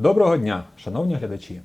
Доброго дня, шановні глядачі!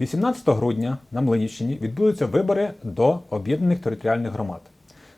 18 грудня на Млинівщині відбудуться вибори до об'єднаних територіальних громад.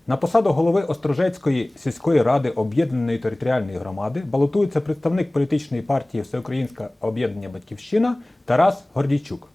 На посаду голови Острожецької сільської ради об'єднаної територіальної громади балотується представник політичної партії Всеукраїнська об'єднання Батьківщина Тарас Гордійчук.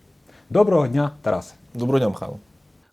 Доброго дня, Тарасе! Доброго дня, Михайло.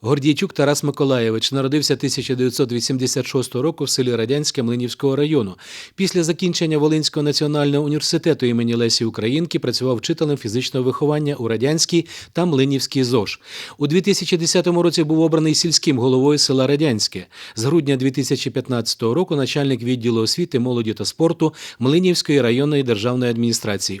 Гордійчук Тарас Миколаєвич народився 1986 року в селі Радянське Млинівського району. Після закінчення Волинського національного університету імені Лесі Українки працював вчителем фізичного виховання у Радянській та Млинівській ЗОЖ. У 2010 році був обраний сільським головою села Радянське. З грудня 2015 року начальник відділу освіти, молоді та спорту Млинівської районної державної адміністрації.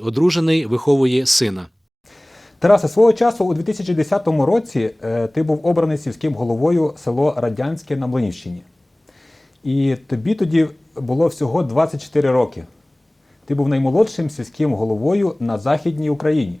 Одружений виховує сина. Тарасе, свого часу у 2010 році е, ти був обраний сільським головою село Радянське на Млинівщині. І тобі тоді було всього 24 роки. Ти був наймолодшим сільським головою на Західній Україні.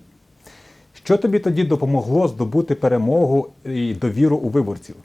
Що тобі тоді допомогло здобути перемогу і довіру у виборців?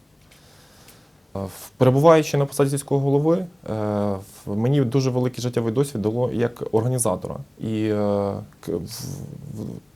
Перебуваючи на посаді сільського голови, е, мені дуже великий життєвий досвід дало як організатора. І е,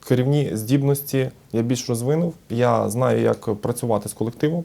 керівні здібності я більш розвинув. Я знаю, як працювати з колективом,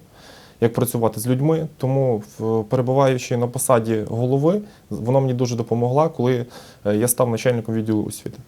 як працювати з людьми. Тому, перебуваючи на посаді голови, вона мені дуже допомогла, коли е, я став начальником відділу освіти.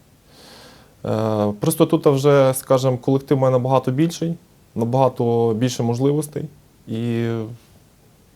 Просто тут вже, скажімо, колектив мене набагато більший, набагато більше можливостей. І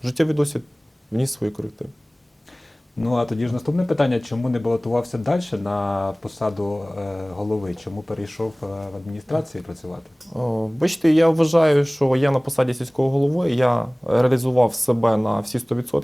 життєвий досвід вніс свої корективи. Ну а тоді ж наступне питання: чому не балотувався далі на посаду е, голови? Чому перейшов е, в адміністрації працювати? Бачите, я вважаю, що я на посаді сільського голови, я реалізував себе на всі 100%,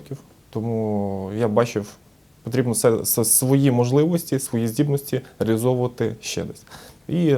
тому я бачив, потрібно все, все свої можливості, свої здібності реалізовувати ще десь. І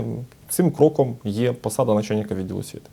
цим кроком є посада начальника відділу освіти.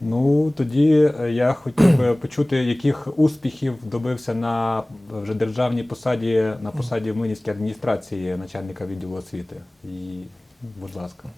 Ну тоді е, я хотів би почути, яких успіхів добився на вже державній посаді на посаді в Минівській адміністрації начальника відділу освіти. І, будь ласка.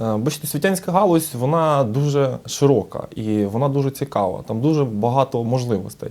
Е, Бачите, світянська галузь вона дуже широка і вона дуже цікава. Там дуже багато можливостей.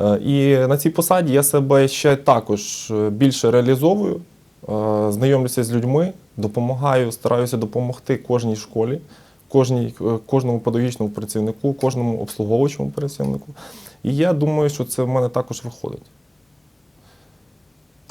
Е, І на цій посаді я себе ще також е, більше реалізовую, е, знайомлюся з людьми, допомагаю, стараюся допомогти кожній школі, кожній, е, кожному педагогічному працівнику, кожному обслуговуючому працівнику. І я думаю, що це в мене також виходить.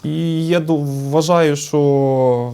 І я вважаю, що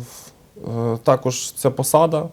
е, також ця посада е,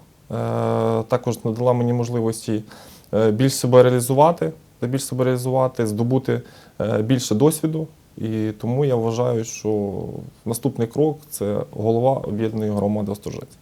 також надала мені можливості більш себе реалізувати, більш себе реалізувати, здобути більше досвіду. І тому я вважаю, що наступний крок це голова об'єднаної громади Острожець.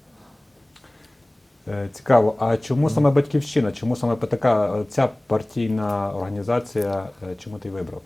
Е, Цікаво, а чому саме батьківщина? Чому саме така е, ця партійна організація? е, Чому ти вибрав?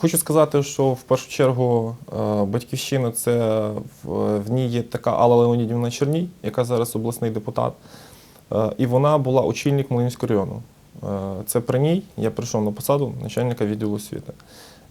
Хочу сказати, що в першу чергу батьківщина це в, ній є така Алла Леонідівна Черній, яка зараз обласний депутат. І вона була очільник Млинівського району. Це при ній я прийшов на посаду начальника відділу освіти.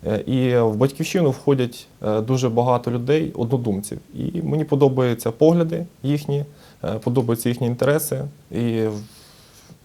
Е, І в батьківщину входять е, дуже багато людей, однодумців. І мені подобаються погляди їхні, е, подобаються їхні інтереси. І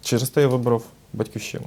через те я вибрав батьківщину.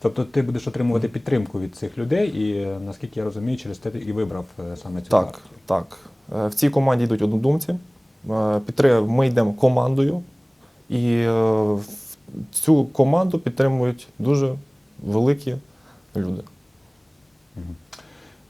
Тобто ти будеш отримувати підтримку від цих людей, і наскільки я розумію, через те ти і вибрав саме цю Так, партію. так. В цій команді йдуть однодумці. Ми йдемо командою, і цю команду підтримують дуже великі люди.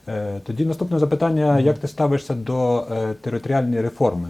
Е, Тоді наступне запитання: як ти ставишся до е, територіальної реформи?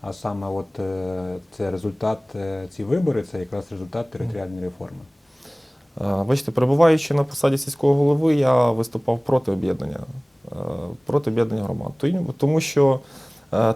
А саме, от е, це результат ці вибори, це якраз результат територіальної реформи. Бачите, перебуваючи на посаді сільського голови, я виступав проти об'єднання, проти об'єднання громад. Тому що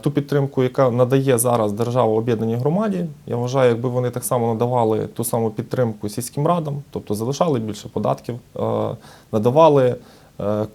ту підтримку, яка надає зараз держава об'єднаній громаді, я вважаю, якби вони так само надавали ту саму підтримку сільським радам, тобто залишали більше податків, надавали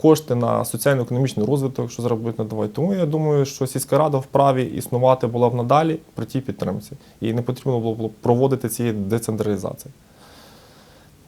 кошти на соціально-економічний розвиток, якщо зараз будуть надавати. Тому я думаю, що сільська рада вправі існувати була б надалі при тій підтримці. І не потрібно було б проводити цієї децентралізації.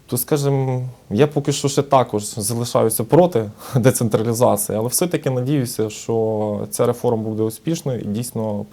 То, скажімо, я поки що ще також залишаюся проти децентралізації, але все-таки надіюся, що ця реформа буде успішною і дійсно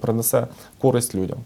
принесе користь людям.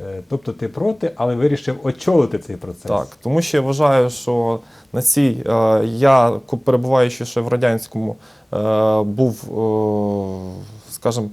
Е, Тобто ти проти, але вирішив очолити цей процес. Так, тому що я вважаю, що на цій е, я, перебуваючи ще в радянському, е, був, скажімо,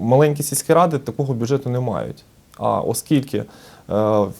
маленькі сільські ради такого бюджету не мають. А оскільки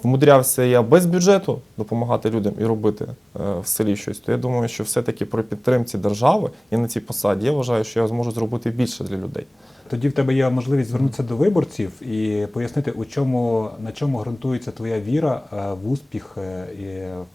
вмудрявся я без бюджету допомагати людям і робити в селі щось, то я думаю, що все-таки при підтримці держави і на цій посаді я вважаю, що я зможу зробити більше для людей. Тоді в тебе є можливість звернутися до виборців і пояснити, у чому на чому ґрунтується твоя віра е, в успіх е, і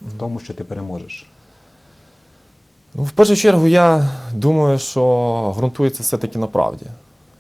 в тому, що ти переможеш. Ну, в першу чергу, я думаю, що ґрунтується все-таки на правді.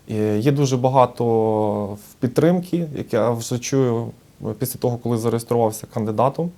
І є дуже багато підтримки, яке я вже чую після того, коли зареєструвався кандидатом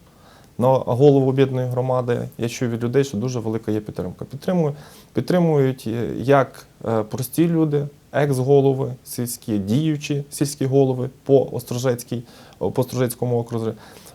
на голову об'єднаної громади. Я чую від людей, що дуже велика є підтримка. Підтримують, підтримують е, як прості люди, екс-голови сільські, діючі сільські голови по Острожецькій, по Острожецькому окрузі.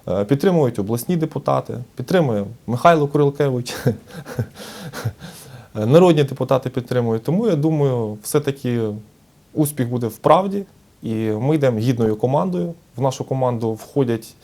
Е, Підтримують обласні депутати, підтримує Михайло Курилкевич. Народні депутати підтримують. Тому я думаю, все-таки успіх буде в правді, і ми йдемо гідною командою. В нашу команду входять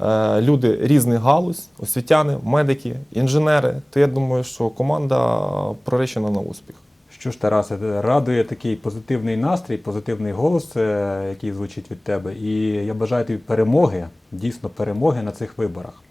е, люди різних галузь, освітяни, медики, інженери. То я думаю, що команда проречена на успіх. Що ж, Тарасе, радує такий позитивний настрій, позитивний голос, е, який звучить від тебе. І я бажаю тобі перемоги, дійсно перемоги на цих виборах.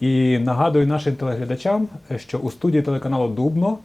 І нагадую нашим телеглядачам, що у студії телеканалу Дубно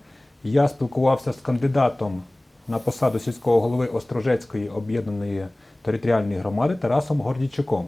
я спілкувався з кандидатом на посаду сільського голови Острожецької об'єднаної територіальної громади Тарасом Гордійчуком,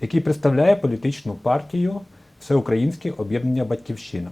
який представляє політичну партію Всеукраїнське об'єднання Батьківщина.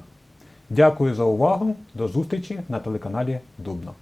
Дякую за увагу. До зустрічі на телеканалі Дубно.